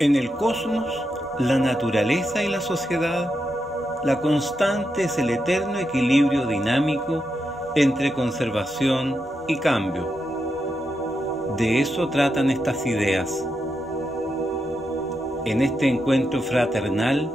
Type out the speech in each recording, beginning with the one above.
En el cosmos, la naturaleza y la sociedad, la constante es el eterno equilibrio dinámico entre conservación y cambio. De eso tratan estas ideas. En este encuentro fraternal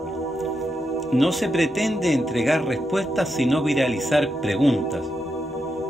no se pretende entregar respuestas sino viralizar preguntas.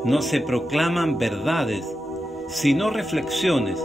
No se proclaman verdades sino reflexiones.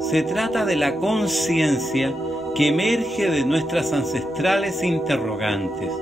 Se trata de la conciencia que emerge de nuestras ancestrales interrogantes.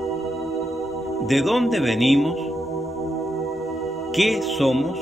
¿De dónde venimos? ¿Qué somos?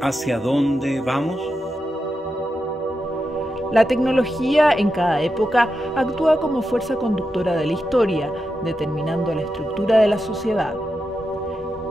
¿Hacia dónde vamos? La tecnología en cada época actúa como fuerza conductora de la historia, determinando la estructura de la sociedad.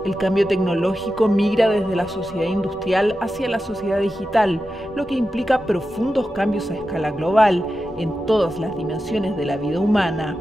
El cambio tecnológico migra desde la sociedad industrial hacia la sociedad digital, lo que implica profundos cambios a escala global en todas las dimensiones de la vida humana.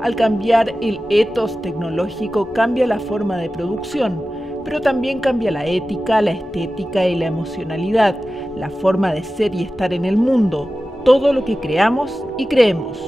Al cambiar el etos tecnológico cambia la forma de producción, pero también cambia la ética, la estética y la emocionalidad, la forma de ser y estar en el mundo, todo lo que creamos y creemos.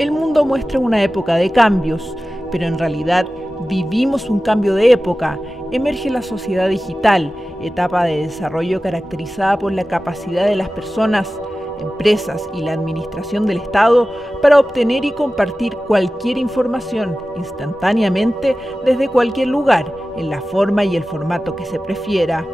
El mundo muestra una época de cambios, pero en realidad vivimos un cambio de época. Emerge la sociedad digital, etapa de desarrollo caracterizada por la capacidad de las personas, empresas y la administración del Estado para obtener y compartir cualquier información instantáneamente desde cualquier lugar, en la forma y el formato que se prefiera.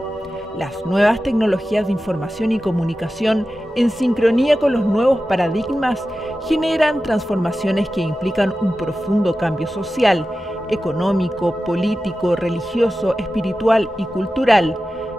Las nuevas tecnologías de información y comunicación, en sincronía con los nuevos paradigmas, generan transformaciones que implican un profundo cambio social, económico, político, religioso, espiritual y cultural.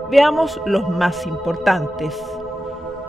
Veamos los más importantes.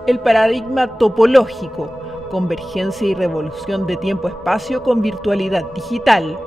El paradigma topológico, convergencia y revolución de tiempo-espacio con virtualidad digital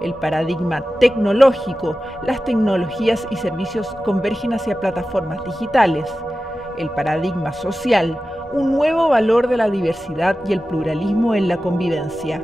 el paradigma tecnológico, las tecnologías y servicios convergen hacia plataformas digitales. El paradigma social, un nuevo valor de la diversidad y el pluralismo en la convivencia.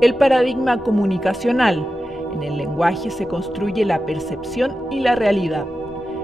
El paradigma comunicacional, en el lenguaje se construye la percepción y la realidad.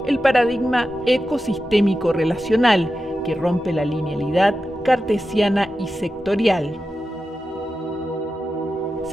El paradigma ecosistémico relacional, que rompe la linealidad cartesiana y sectorial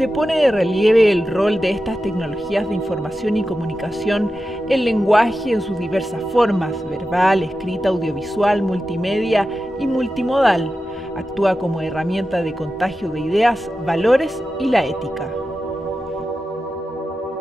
se pone de relieve el rol de estas tecnologías de información y comunicación, el lenguaje en sus diversas formas, verbal, escrita, audiovisual, multimedia y multimodal. Actúa como herramienta de contagio de ideas, valores y la ética.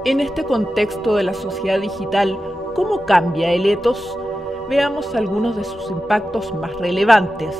En este contexto de la sociedad digital, ¿cómo cambia el etos? Veamos algunos de sus impactos más relevantes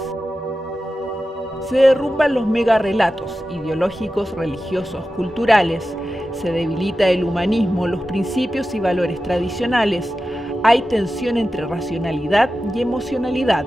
se derrumban los megarrelatos ideológicos, religiosos, culturales, se debilita el humanismo, los principios y valores tradicionales, hay tensión entre racionalidad y emocionalidad,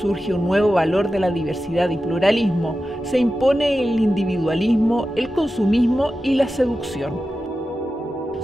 surge un nuevo valor de la diversidad y pluralismo, se impone el individualismo, el consumismo y la seducción.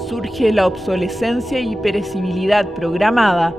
Surge la obsolescencia y perecibilidad programada,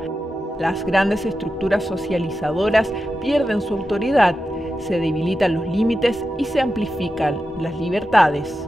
las grandes estructuras socializadoras pierden su autoridad, se debilitan los límites y se amplifican las libertades.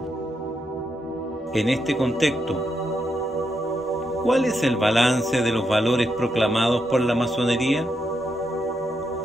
En este contexto, ¿cuál es el balance de los valores proclamados por la masonería?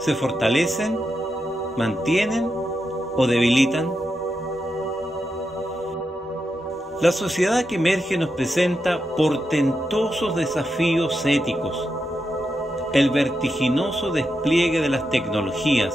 ¿Se fortalecen, mantienen o debilitan? La sociedad que emerge nos presenta portentosos desafíos éticos, el vertiginoso despliegue de las tecnologías,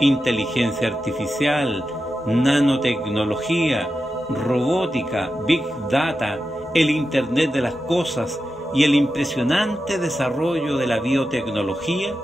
inteligencia artificial, nanotecnología, robótica, big data, el Internet de las Cosas y el impresionante desarrollo de la biotecnología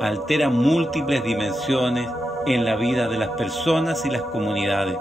altera múltiples dimensiones en la vida de las personas y las comunidades.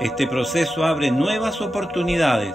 Este proceso abre nuevas oportunidades,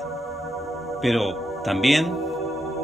pero también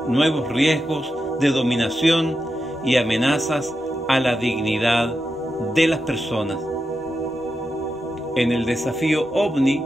nuevos riesgos de dominación y amenazas a la dignidad de las personas. En el desafío OVNI,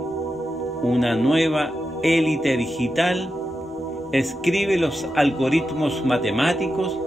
una nueva élite digital escribe los algoritmos matemáticos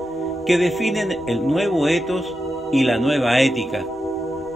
que definen el nuevo etos y la nueva ética,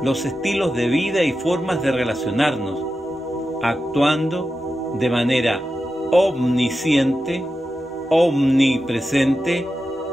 los estilos de vida y formas de relacionarnos, actuando de manera omnisciente, omnipresente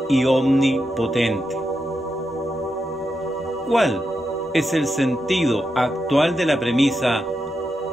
y omnipotente. ¿Cuál es el sentido actual de la premisa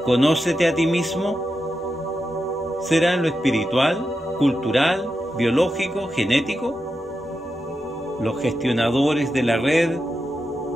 Conócete a ti mismo? ¿Será en lo espiritual, cultural, biológico, genético? Los gestionadores de la red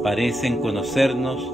parecen conocernos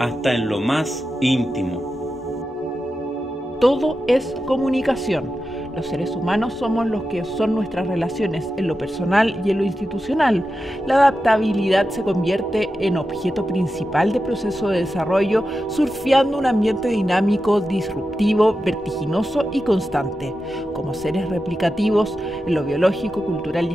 hasta en lo más íntimo. Todo es comunicación los seres humanos somos los que son nuestras relaciones en lo personal y en lo institucional. La adaptabilidad se convierte en objeto principal de proceso de desarrollo, surfeando un ambiente dinámico, disruptivo, vertiginoso y constante. Como seres replicativos en lo biológico, cultural y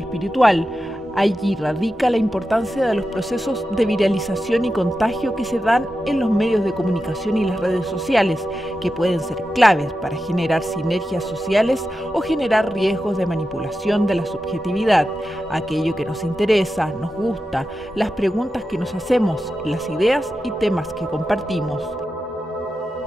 espiritual, Allí radica la importancia de los procesos de viralización y contagio que se dan en los medios de comunicación y las redes sociales, que pueden ser claves para generar sinergias sociales o generar riesgos de manipulación de la subjetividad, aquello que nos interesa, nos gusta, las preguntas que nos hacemos, las ideas y temas que compartimos.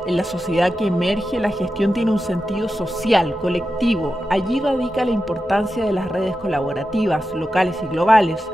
En la sociedad que emerge, la gestión tiene un sentido social, colectivo. Allí radica la importancia de las redes colaborativas, locales y globales,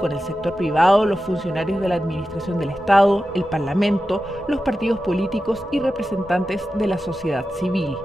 con el sector privado, los funcionarios de la Administración del Estado, el Parlamento, los partidos políticos y representantes de la sociedad civil.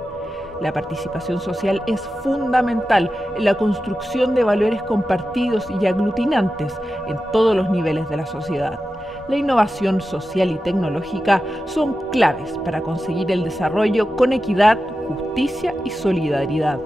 La participación social es fundamental en la construcción de valores compartidos y aglutinantes en todos los niveles de la sociedad la innovación social y tecnológica son claves para conseguir el desarrollo con equidad, justicia y solidaridad.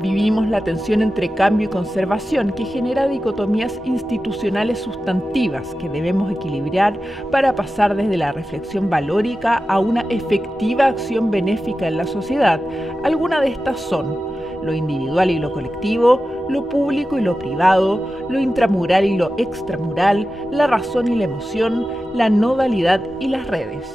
Vivimos la tensión entre cambio y conservación que genera dicotomías institucionales sustantivas que debemos equilibrar para pasar desde la reflexión valórica a una efectiva acción benéfica en la sociedad. Algunas de estas son lo individual y lo colectivo, lo público y lo privado, lo intramural y lo extramural, la razón y la emoción, la nodalidad y las redes.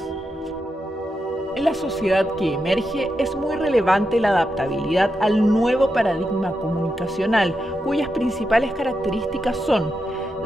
En la sociedad que emerge es muy relevante la adaptabilidad al nuevo paradigma comunicacional, cuyas principales características son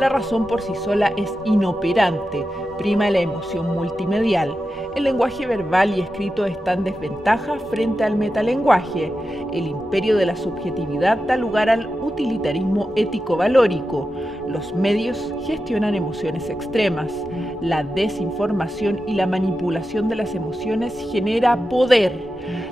la razón por sí sola es inoperante, prima la emoción multimedial. El lenguaje verbal y escrito está en desventaja frente al metalenguaje. El imperio de la subjetividad da lugar al utilitarismo ético-valórico. Los medios gestionan emociones extremas. La desinformación y la manipulación de las emociones genera poder.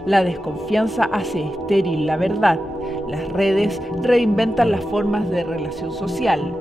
La desconfianza hace estéril la verdad. Las redes reinventan las formas de relación social.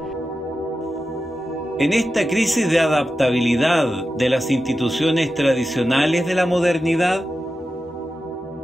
En esta crisis de adaptabilidad de las instituciones tradicionales de la modernidad,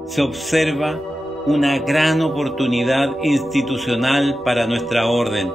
se observa una gran oportunidad institucional para nuestra orden.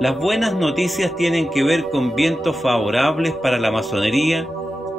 Las buenas noticias tienen que ver con vientos favorables para la masonería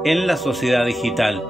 en la sociedad digital.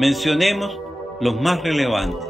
Mencionemos los más relevantes.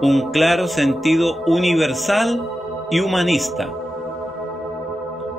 Un claro sentido universal y humanista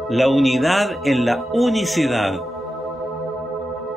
la unidad en la unicidad,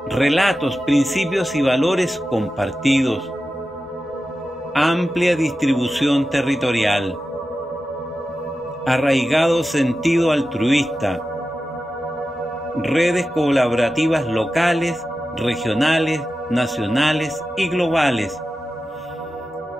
relatos, principios y valores compartidos, amplia distribución territorial, arraigado sentido altruista, redes colaborativas locales, regionales, nacionales y globales,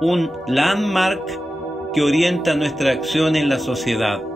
un landmark que orienta nuestra acción en la sociedad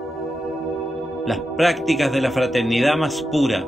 las prácticas de la fraternidad más pura,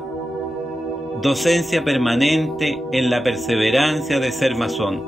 docencia permanente en la perseverancia de ser masón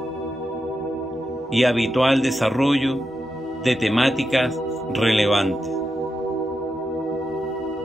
y habitual desarrollo de temáticas relevantes.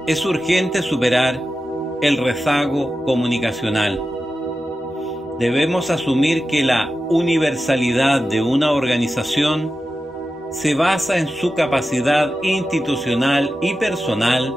Es urgente superar el rezago comunicacional. Debemos asumir que la universalidad de una organización se basa en su capacidad institucional y personal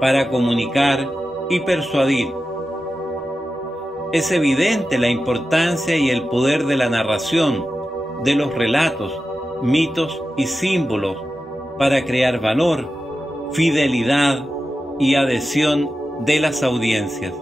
para comunicar y persuadir. Es evidente la importancia y el poder de la narración, de los relatos, mitos y símbolos para crear valor, fidelidad y adhesión de las audiencias.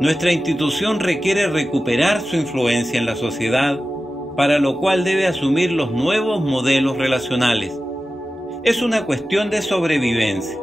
Nuestra institución requiere recuperar su influencia en la sociedad para lo cual debe asumir los nuevos modelos relacionales. Es una cuestión de sobrevivencia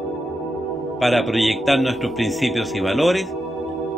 para proyectar nuestros principios y valores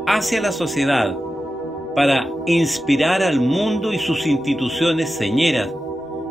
hacia la sociedad, para inspirar al mundo y sus instituciones señeras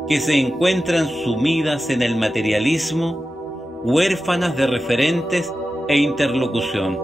que se encuentran sumidas en el materialismo, huérfanas de referentes e interlocución.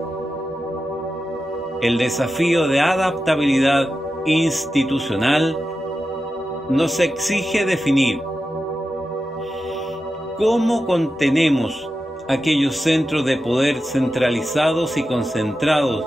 El desafío de adaptabilidad institucional nos exige definir cómo contenemos aquellos centros de poder centralizados y concentrados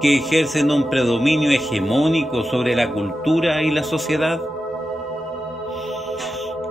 que ejercen un predominio hegemónico sobre la cultura y la sociedad?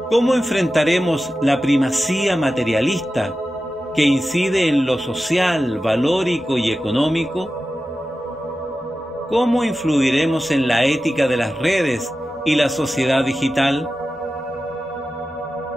¿Cómo enfrentaremos la primacía materialista que incide en lo social, valórico y económico? ¿Cómo influiremos en la ética de las redes y la sociedad digital?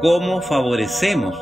¿Cómo favorecemos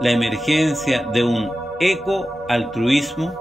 la emergencia de un eco-altruismo?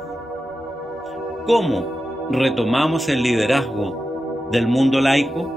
¿Cómo retomamos el liderazgo del mundo laico?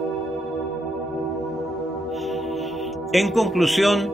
En conclusión,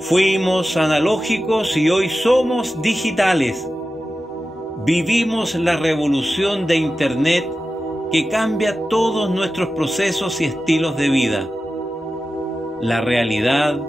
fuimos analógicos y hoy somos digitales. Vivimos la revolución de Internet que cambia todos nuestros procesos y estilos de vida. La realidad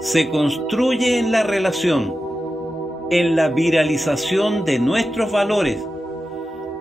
se construye en la relación, en la viralización de nuestros valores,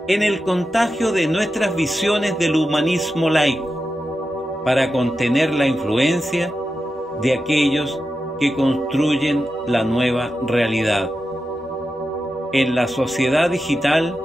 en el contagio de nuestras visiones del humanismo laico para contener la influencia de aquellos que construyen la nueva realidad. En la sociedad digital,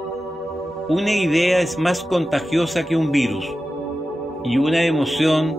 una idea es más contagiosa que un virus y una emoción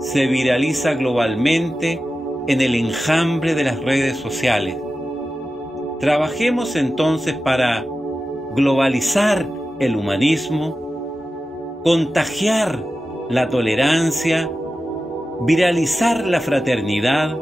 se viraliza globalmente en el enjambre de las redes sociales. Trabajemos entonces para globalizar el humanismo, contagiar la tolerancia, viralizar la fraternidad,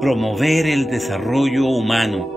promover el desarrollo humano.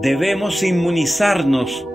Debemos inmunizarnos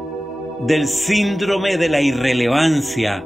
del síndrome de la irrelevancia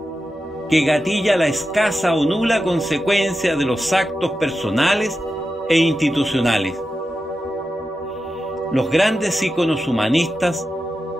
que gatilla la escasa o nula consecuencia de los actos personales e institucionales. Los grandes íconos humanistas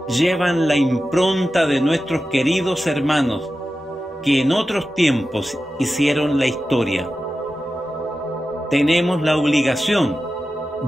llevan la impronta de nuestros queridos hermanos que en otros tiempos hicieron la historia. Tenemos la obligación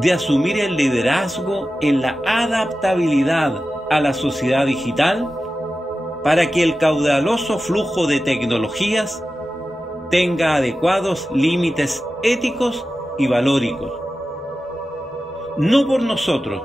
de asumir el liderazgo en la adaptabilidad a la sociedad digital para que el caudaloso flujo de tecnologías tenga adecuados límites éticos y valóricos. No por nosotros,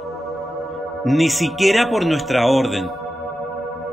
ni siquiera por nuestra orden.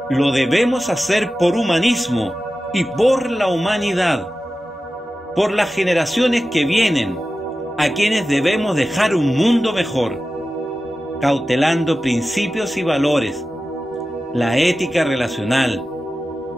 Lo debemos hacer por humanismo y por la humanidad, por las generaciones que vienen, a quienes debemos dejar un mundo mejor, cautelando principios y valores, la ética relacional,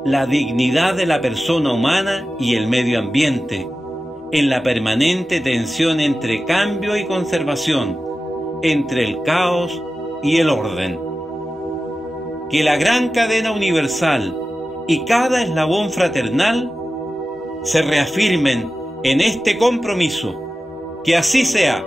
la dignidad de la persona humana y el medio ambiente, en la permanente tensión entre cambio y conservación, entre el caos y el orden. Que la gran cadena universal y cada eslabón fraternal se reafirmen en este compromiso. Que así sea.